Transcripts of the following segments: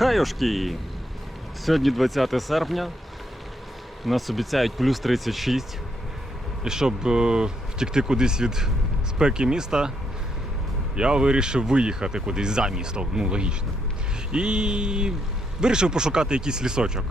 Хайошки! Сьогодні 20 серпня. Нас обіцяють плюс 36. І щоб е, втікти кудись від спеки міста, я вирішив виїхати кудись за місто, ну логічно. І вирішив пошукати якийсь лісочок.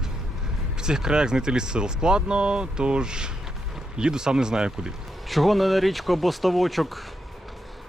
В цих краях знайти ліс складно, тож їду сам не знаю куди. Чого не на річку або ставочок?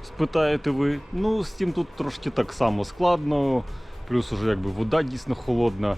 Спитаєте ви. Ну, з тим тут трошки так само складно, плюс уже якби вода дійсно холодна.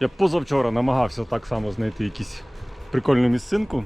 Я позавчора намагався так само знайти якусь прикольну місцинку.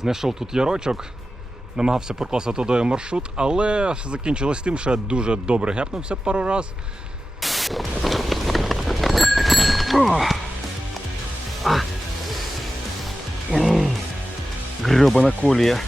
Знайшов тут ярочок, намагався прокласти туди маршрут, але закінчилось тим, що я дуже добре гепнувся пару раз. Гребана колія.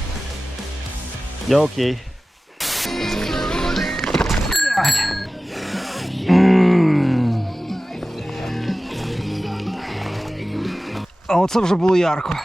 Я окей. А оце вже було ярко.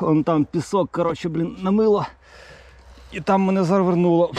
Вон там пісок, коротше, блін, намило. І там мене завернуло.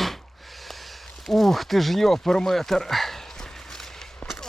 Ух ти ж йоперметр.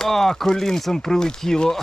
А, колінцем прилетіло.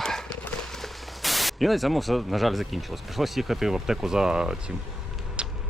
І на цьому все, на жаль, закінчилось. Прийшлось їхати в аптеку за цим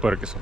перекисом.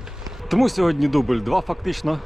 Тому сьогодні дубль 2 фактично.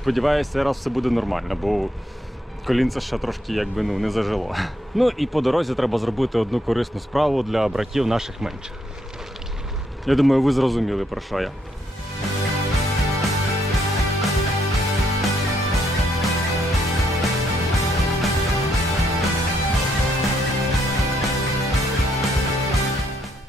Сподіваюся, раз все буде нормально, бо колінце ще трошки якби ну, не зажило. Ну і по дорозі треба зробити одну корисну справу для братів наших менших. Я думаю, ви зрозуміли про що я.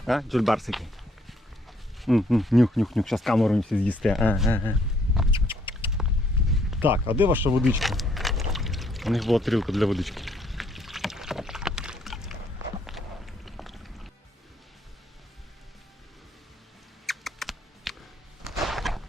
А, джульбарсики. Нюх, нюх, нюх, зараз камеру всі з'їсти. А, а, а. Так, а де ваша водичка? У них була тарілка для водички.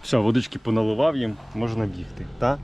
Все, водички поналивав їм, можна бігти, так?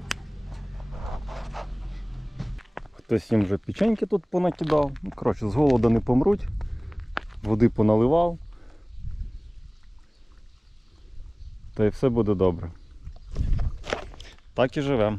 Хтось їм вже печеньки тут понакидав. Ну, коротше, з голоду не помруть. Води поналивав. Та й все буде добре. Так і живемо.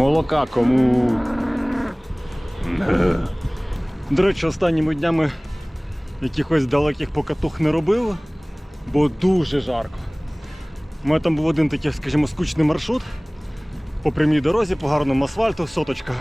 Молока кому. До речі, останніми днями якихось далеких покатух не робив, бо дуже жарко. У мене там був один такий, скажімо, скучний маршрут по прямій дорозі, по гарному асфальту, соточка.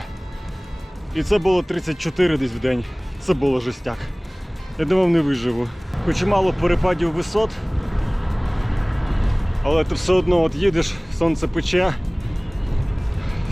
І це було 34 десь в день. Це було жестяк. Я думав, не виживу. Хоч мало перепадів висот, але ти все одно от їдеш, сонце пече,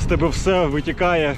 тебе все витікає,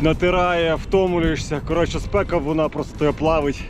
натирає, втомлюєшся. Коротше, спека вона просто тебе плавить.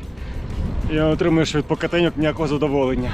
І не отримуєш від покатеньок ніякого задоволення.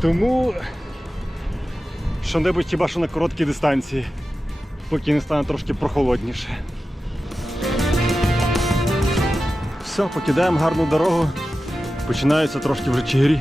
Тому що-небудь хіба що на короткій дистанції, поки не стане трошки прохолодніше. Все, покидаємо гарну дорогу. Починаються трошки вже чигирі.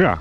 Ха.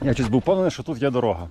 Я щось був впевнений, що тут є дорога.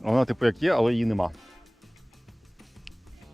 Вона, типу, як є, але її нема.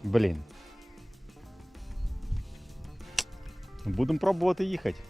Блін. Будемо пробувати їхати.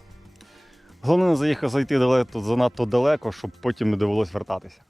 Головне не заїхати зайти далеко, занадто далеко, щоб потім не довелось вертатися.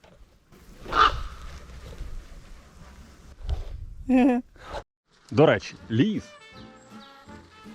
До речі, ліс.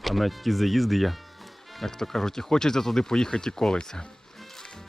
Там навіть ті заїзди є. Як то кажуть, і хочеться туди поїхати і колиться.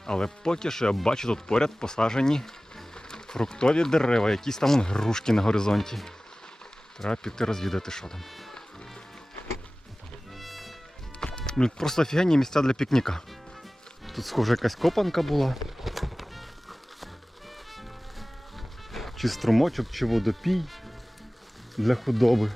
Але поки що я бачу тут поряд посаджені фруктові дерева, якісь там грушки на горизонті. Треба піти розвідати, що там. Блін, Просто офігенні місця для пікніка. Тут схоже якась копанка була. Чи струмочок, чи водопій. для худоби.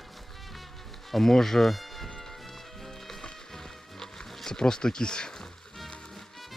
А може це просто якийсь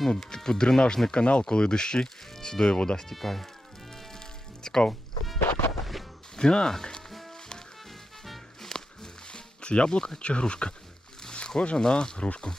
ну, типу дренажний канал, коли дощі, сюди вода стікає. Цікаво. Так. Це яблука чи грушка? Схоже на грушку.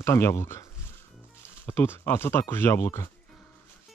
А там яблука. А тут. А, це також яблука.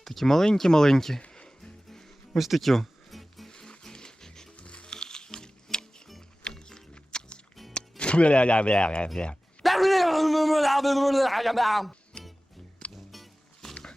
Такі маленькі-маленькі. Ось такі. о.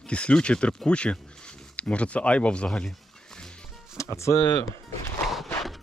Кислючі, терпкучі. Може це айва взагалі. А це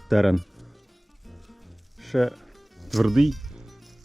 терен. Ще твердий,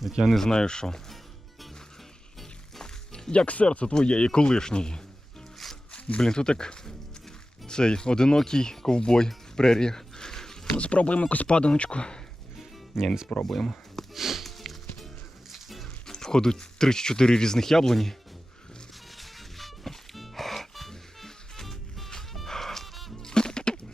як я не знаю що. Як серце твоєї колишньої. Блін, тут як цей одинокий ковбой в преріях. Ну, Спробуємо якусь паданочку. Ні, не спробуємо. Входу 3-4 різних яблуні.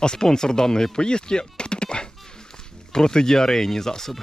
А спонсор даної поїздки протидіарейні засоби.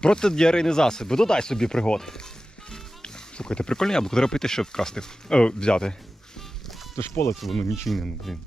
Протидіарейні засоби. Додай собі пригод. Слухайте, прикольне яблуко, треба піти ще вкрасти. Е, взяти. Це ж поле це воно нічийне, ну блін.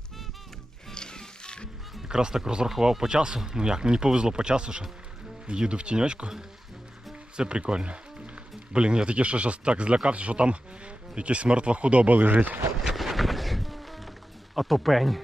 Якраз так розрахував по часу. Ну як, мені повезло по часу, що їду в тіньочку. Це прикольно. Блін, я таки що зараз так злякався, що там якась мертва худоба лежить. А то пень.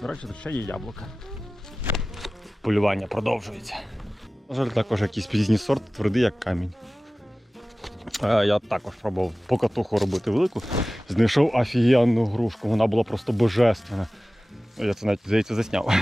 До речі, тут ще є яблука. Полювання продовжується. На жаль, також якийсь пізній сорт, твердий як камінь. Я також пробував покатуху робити велику. Знайшов офігенну грушку, вона була просто божественна. Я це навіть здається засняв.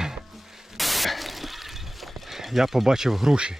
Я побачив груші.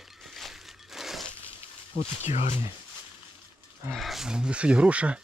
Ось такі гарні. Висить груша,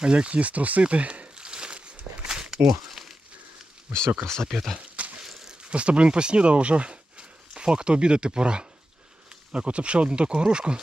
а як її струсити? О! Ось краса п'ята. Просто, блін, поснідав, а вже по факту обідати пора. Так, оце б ще одну таку грушку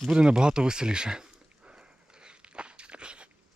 буде набагато веселіше.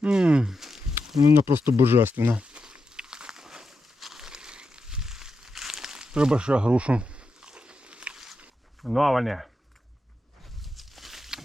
Ммм, вона просто божественна. Треба ще грушу. Ну, а вони.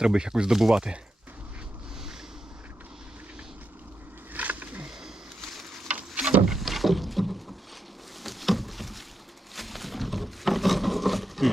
Треба їх якось добувати.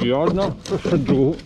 І одна, ще другу.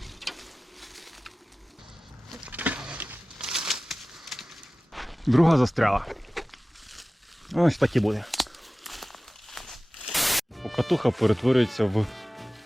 Друга застряла. Ось так і буде. Покатуха перетворюється в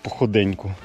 походеньку.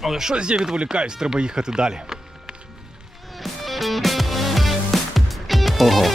Але щось я відволікаюсь, треба їхати далі. Ого.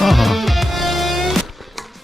Ага.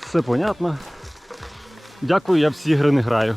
Все понятно. Дякую, я в ці ігри не граю.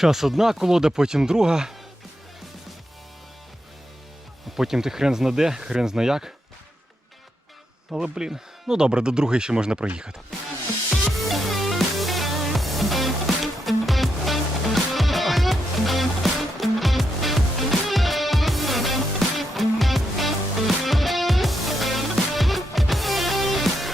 Зараз одна колода, потім друга. А потім ти хрен зна де, хрен зна як. Але блін. Ну добре, до другої ще можна проїхати.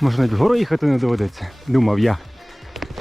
Може навіть вгору їхати не доведеться, думав я.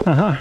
Ага.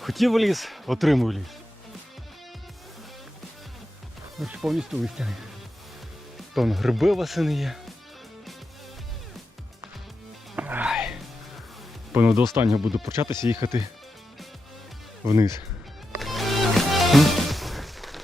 Хотів в ліс, отримав ліс. Ось повністю вистягне. Там гриби восени є. Ай. Певно, до останнього буду початися їхати вниз.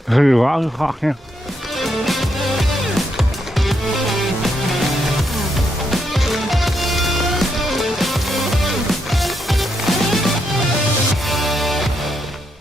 Грива хахне.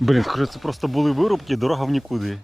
Блін, це просто були вирубки, дорога в нікуди.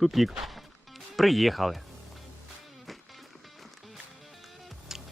Тупік. Приїхали.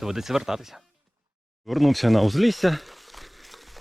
Доведеться вертатися. Вернувся на узлісся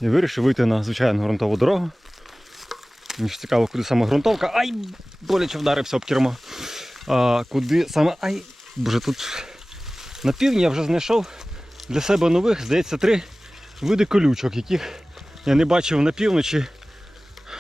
і вирішив вийти на звичайну ґрунтову дорогу. Мені ж цікаво, куди саме ґрунтовка. Ай! Боляче вдарився об кермо. А, куди саме. Ай! Боже, тут на півдні я вже знайшов для себе нових, здається, три види колючок, яких я не бачив на півночі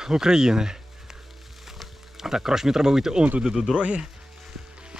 України. Так, коротше, мені треба вийти он туди до дороги.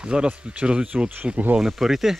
Зараз через цю от штуку головне перейти.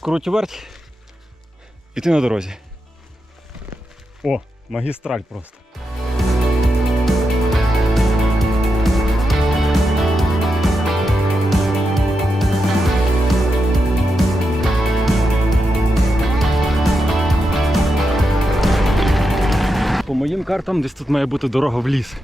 Круть верть. І на дорозі. О, магістраль просто. Моїм картам десь тут має бути дорога в ліс.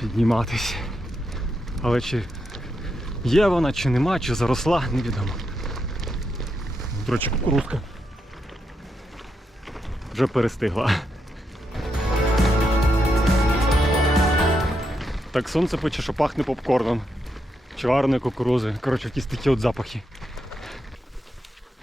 Підніматись. Але чи є вона, чи нема, чи заросла, невідомо. До речі, кукурузка. Вже перестигла. Так сонце пече, що пахне попкорном. Чварної кукурузи. Коротше, якісь такі от запахи.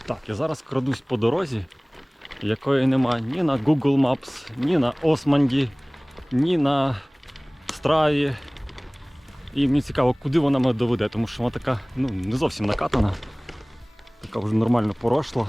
Так, я зараз крадусь по дорозі, якої нема ні на Google Maps, ні на Османді, ні на Страві. І мені цікаво, куди вона мене доведе, тому що вона така ну, не зовсім накатана. Така вже нормально поросла.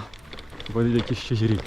Веде якісь ще гірі.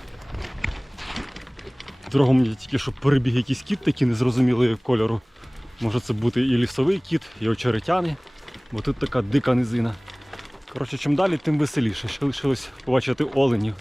Дорогу мені тільки що перебіг якийсь кіт такий незрозумілий кольору. Може це бути і лісовий кіт, і очеретяни, бо тут така дика низина. Коротше, чим далі, тим веселіше. Ще лишилось побачити оленів.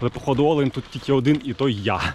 Але походу олень тут тільки один і той я.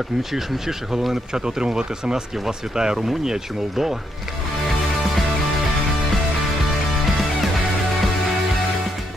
Отак мчиш, мчиш, і головне не почати отримувати смс-ки. Вас вітає Румунія чи Молдова.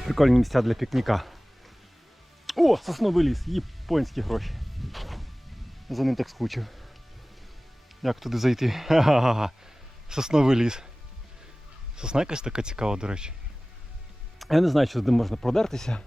Прикольні місця для пікніка. О, сосновий ліс, японські гроші. За ним так скучив. Як туди зайти? Ха-ха-ха. Сосновий ліс. Сосна якась така цікава, до речі. Я не знаю, чи туди можна продертися.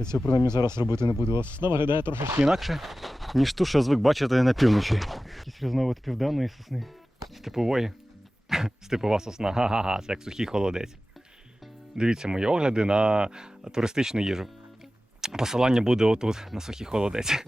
Я цього принаймні зараз робити не буду. Сосна виглядає трошечки інакше, ніж ту, що звик бачити на півночі. Якийсь різновид південної сосни. Степової. Степова сосна. Ха-ха-ха, це як сухий холодець. Дивіться мої огляди на туристичну їжу. Посилання буде отут на сухий холодець.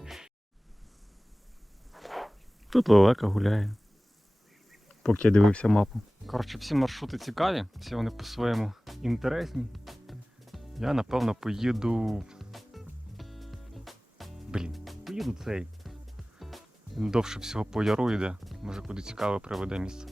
Тут лелека гуляє. Поки я дивився мапу. Коротше, всі маршрути цікаві, всі вони по-своєму інтересні. Я напевно поїду. Поїду цей. Він довше всього по яру йде. Може куди цікаве приведе місце.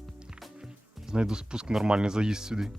Знайду спуск нормальний заїзд сюди.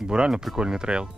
Бо реально прикольний трейл.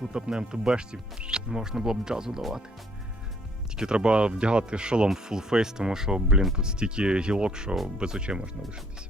Тут апнем тубешців можна було б джазу давати. Тільки треба вдягати шолом full face, тому що, блін, тут стільки гілок, що без очей можна лишитися.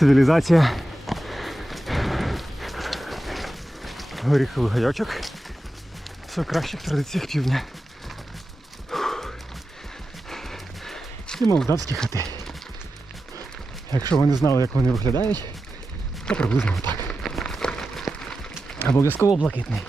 Цивілізація. Горіховий гайочок. Все кращих традиціях півдня. І молдавські хати. Якщо ви не знали, як вони виглядають, то приблизно отак. Обов'язково блакитний.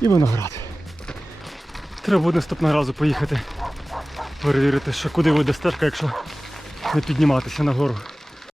І виноград. Треба буде наступного разу поїхати перевірити, що куди вийде стежка, якщо не підніматися нагору.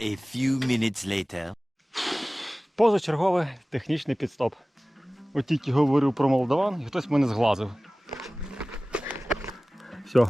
A few minutes later. Позачерговий технічний підстоп. От тільки говорив про молдаван і хтось мене зглазив. Все.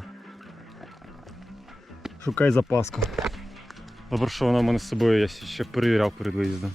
Шукай запаску. Добре, що вона в мене з собою я ще перевіряв перед виїздом.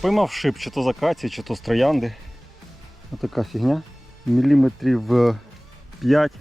Поймав шип, чи то з чи то з троянди. Отака фігня. Міліметрів е, 5.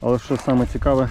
Але що саме цікаве,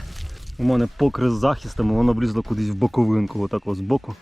у мене покри з захистом, воно влізло кудись в боковинку, отак ось збоку.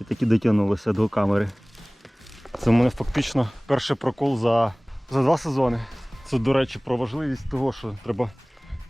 І таки дотягнулося до камери. Це в мене фактично перший прокол за, за два сезони. Це, до речі, про важливість того, що треба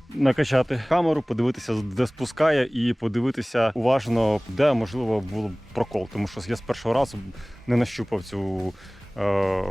накачати камеру, подивитися, де спускає, і подивитися уважно, де можливо було прокол. Тому що я з першого разу не нащупав цю е,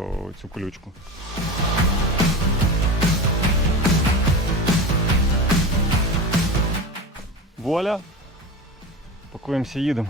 цю колючку. Вуаля! Пакуємося, їдемо.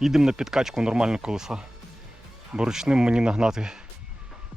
Їдемо на підкачку нормально колеса. Бо ручним мені нагнати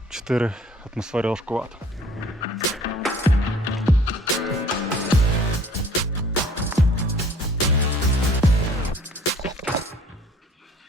4 атмосфери важкувато.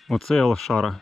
Оце я лошара.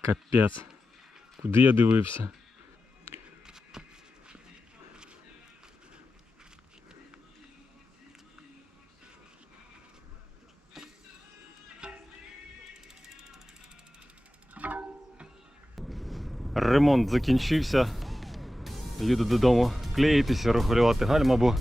Капець. Куди я дивився? Ремонт закінчився. Їду додому клеїтися, регулювати гальма, бо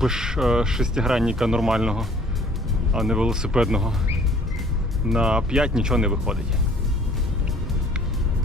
без е, шестигранника нормального, а не велосипедного. На 5 нічого не виходить.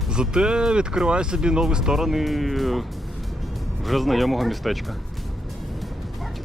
Зате відкриваю собі нові сторони вже знайомого містечка.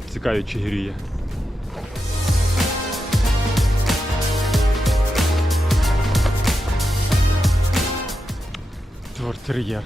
Цікаві чи гріє. Твортер'єр.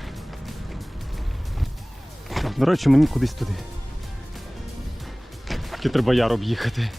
До речі, мені кудись туди. Тільки треба яр об'їхати.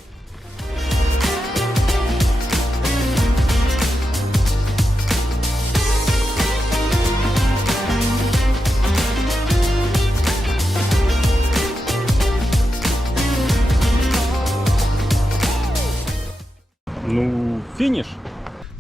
Ну, фініш.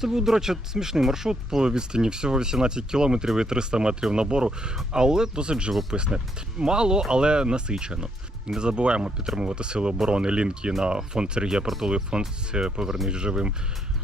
Це був, до речі, смішний маршрут по відстані всього 18 кілометрів і 300 метрів набору, але досить живописне. Мало, але насичено. Не забуваємо підтримувати сили оборони. Лінки на фонд Сергія Притули, фонд Повернись живим.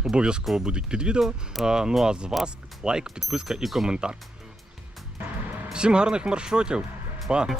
Обов'язково будуть під відео. Ну а з вас лайк, підписка і коментар. Всім гарних маршрутів. Па!